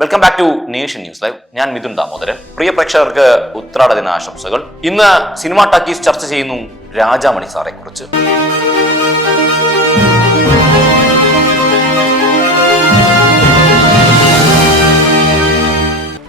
Welcome back to nation news live ഞാൻ മിഥുൻ ദാമോദരൻ. പ്രിയ പ്രേക്ഷകർക്ക് ഉത്രാട ദിന ആശംസകൾ ഇന്ന് സിനിമാ ടാക്കീസ് ചർച്ച ചെയ്യുന്നു രാജാമണി സാറെ കുറിച്ച്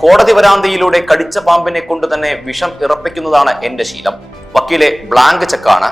കോടതി വരാന്തയിലൂടെ കടിച്ച പാമ്പിനെ കൊണ്ട് തന്നെ വിഷം ഇറപ്പിക്കുന്നതാണ് എന്റെ ശീലം. വക്കീലെ ബ്ലാങ്ക് ചെക്കാണ്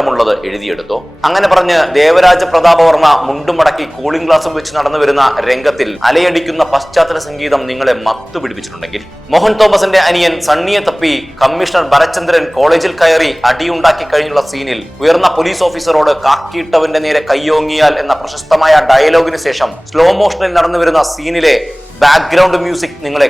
ഇഷ്ടമുള്ളത് എഴുതിയെടുത്തു. അങ്ങനെ പറഞ്ഞ് ദേവരാജ പ്രതാപവർമ്മ മുണ്ടുമടക്കി കൂളിംഗ് ഗ്ലാസും വെച്ച് നടന്നു വരുന്ന രംഗത്തിൽ അലയടിക്കുന്ന പശ്ചാത്തല സംഗീതം നിങ്ങളെ മത്തു പിടിപ്പിച്ചിട്ടുണ്ടെങ്കിൽ. മോഹൻ തോമസിന്റെ അനിയൻ സണ്ണിയെ തപ്പി കമ്മീഷണർ ഭരചന്ദ്രൻ കോളേജിൽ കയറി അടിയുണ്ടാക്കി കഴിഞ്ഞുള്ള സീനിൽ ഉയർന്ന പോലീസ് ഓഫീസറോട് കാക്കിയിട്ടവന്റെ നേരെ കയ്യോങ്ങിയാൽ എന്ന പ്രശസ്തമായ ഡയലോഗിന് ശേഷം സ്ലോ മോഷനിൽ നടന്നു വരുന്ന സീനിലെ ബാക്ക്ഗ്രൗണ്ട് മ്യൂസിക് നിങ്ങളെ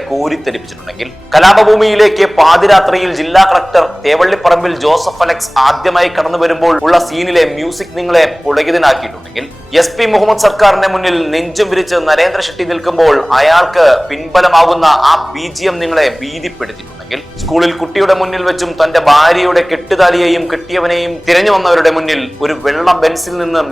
കോരിത്തെരിപ്പിച്ചിട്ടുണ്ടെങ്കിൽ കലാപഭൂമിയിലേക്ക് പാതിരാത്രിയിൽ ജില്ലാ കളക്ടർ തേവള്ളിപ്പറമ്പിൽ ജോസഫ് അലക്സ് ആദ്യമായി കടന്നു വരുമ്പോൾ ഉള്ള സീനിലെ മ്യൂസിക് നിങ്ങളെ പുളകിതനാക്കിയിട്ടുണ്ടെങ്കിൽ എസ് പി മുഹമ്മദ് സർക്കാരിന്റെ മുന്നിൽ നെഞ്ചും വിരിച്ച് നരേന്ദ്ര ഷെട്ടി നിൽക്കുമ്പോൾ അയാൾക്ക് പിൻബലമാകുന്ന ആ ബി ജി എം നിങ്ങളെ ഭീതിപ്പെടുത്തിയിട്ടുണ്ടെങ്കിൽ സ്കൂളിൽ കുട്ടിയുടെ മുന്നിൽ വെച്ചും തന്റെ ഭാര്യയുടെ കെട്ടുതാലിയെയും കെട്ടിയവനെയും തിരഞ്ഞു വന്നവരുടെ മുന്നിൽ ഒരു വെള്ള ബെൻസിൽ നിന്ന്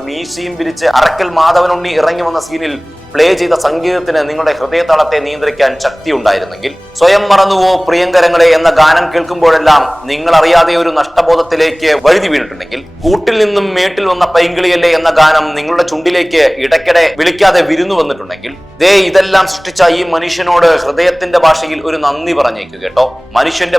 മീശയും വിരിച്ച് അറക്കൽ മാധവനുണ്ണി ഇറങ്ങി വന്ന സീനിൽ പ്ലേ ചെയ്ത സംഗീതത്തിന് നിങ്ങളുടെ ഹൃദയതാളത്തെ നിയന്ത്രിക്കാൻ ശക്തി ഉണ്ടായിരുന്നെങ്കിൽ സ്വയം മറന്നുവോ പ്രിയങ്കരങ്ങളെ എന്ന ഗാനം കേൾക്കുമ്പോഴെല്ലാം നിങ്ങൾ അറിയാതെ ഒരു നഷ്ടബോധത്തിലേക്ക് വഴുതി വീണിട്ടുണ്ടെങ്കിൽ കൂട്ടിൽ നിന്നും മേട്ടിൽ വന്ന പൈങ്കിളിയല്ലേ എന്ന ഗാനം നിങ്ങളുടെ ചുണ്ടിലേക്ക് ഇടയ്ക്കിടെ വിളിക്കാതെ വിരുന്നു വന്നിട്ടുണ്ടെങ്കിൽ ദേ ഇതെല്ലാം സൃഷ്ടിച്ച ഈ മനുഷ്യനോട് ഹൃദയത്തിന്റെ ഭാഷയിൽ ഒരു നന്ദി പറഞ്ഞേക്ക് കേട്ടോ. മനുഷ്യന്റെ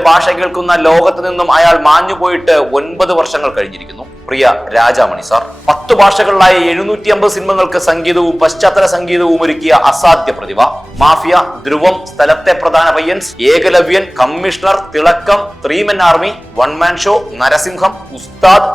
ഭാഷ കേൾക്കുന്ന ലോകത്ത് നിന്നും അയാൾ മാഞ്ഞു പോയിട്ട് ഒൻപത് വർഷങ്ങൾ കഴിഞ്ഞിരിക്കുന്നു. പ്രിയ രാജാമണി സാർ പത്ത് ഭാഷകളിലായ എഴുന്നൂറ്റി അമ്പത് സിനിമകൾക്ക് സംഗീതവും പശ്ചാത്തല സംഗീതവും ഒരുക്കിയ അസാധ്യ പ്രതിഭ. Mafia Dhruvam Sthalathe Pradhana Payyans Ekalavyan Commissioner Thilakkam three men army one man show Narasimham Ustaad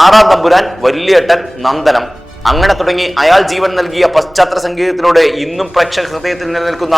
Aaraam Thampuran വല്യേട്ടൻ നന്ദനം. അങ്ങനെ തുടങ്ങി അയാൾ ജീവൻ നൽകിയ പശ്ചാത്തല സംഗീതത്തിലൂടെ ഇന്നും പ്രേക്ഷക ഹൃദയത്തിൽ നിലനിൽക്കുന്ന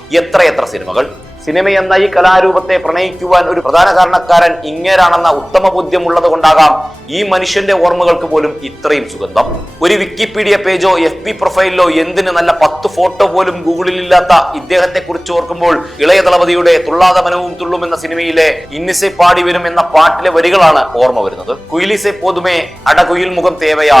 എത്രയെത്ര സിനിമകൾ? സിനിമ എന്ന ഈ കലാരൂപത്തെ പ്രണയിക്കുവാൻ ഒരു പ്രധാന കാരണക്കാരൻ ഇങ്ങേരാണെന്ന ഉത്തമ ബോധ്യം ഉള്ളത് കൊണ്ടാകാം ഈ മനുഷ്യന്റെ ഓർമ്മകൾക്ക് പോലും ഇത്രയും സുഗന്ധം. ഒരു വിക്കിപീഡിയ പേജോ എഫ് പി പ്രൊഫൈലിലോ എന്തിന് നല്ല പത്ത് ഫോട്ടോ പോലും ഗൂഗിളിൽ ഇല്ലാത്ത ഇദ്ദേഹത്തെ കുറിച്ച് ഓർക്കുമ്പോൾ ഇളയ ദളപതിയുടെ തുള്ളാത മനവും തുള്ളും എന്ന സിനിമയിലെ ഇന്നിസെ പാടി വരും എന്ന പാട്ടിലെ വരികളാണ് ഓർമ്മ വരുന്നത്. കുയിലിസെ പോതുമേ അടകുയിൽ മുഖം തേവയാ.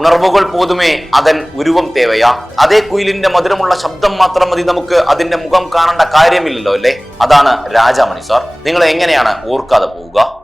ഉണർവുകൾ പോതുമേ അതൻ ഉരുവം തേവയാ. അതേ കുയിലിന്റെ മധുരമുള്ള ശബ്ദം മാത്രം മതി നമുക്ക് അതിന്റെ മുഖം കാണേണ്ട കാര്യമില്ലല്ലോ അല്ലേ? അതാണ് രാജാമണി സാർ. നിങ്ങൾ എങ്ങനെയാണ് ഓർക്കാതെ പോവുക?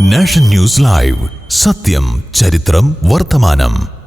നാഷൻ ന്യൂസ് ലൈവ് സത്യം ചരിത്രം വർത്തമാനം